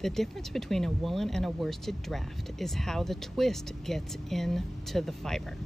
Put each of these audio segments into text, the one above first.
The difference between a woolen and a worsted draft is how the twist gets into the fiber.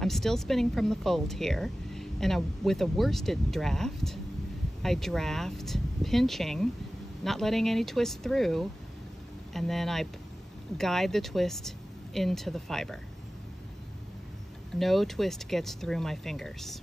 I'm still spinning from the fold here, and a, with a worsted draft, I draft pinching, not letting any twist through, and then I guide the twist into the fiber. No twist gets through my fingers.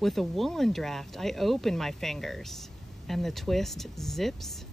With a woolen draft, I open my fingers and the twist zips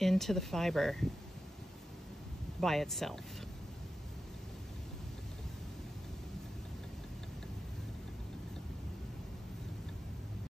into the fiber by itself.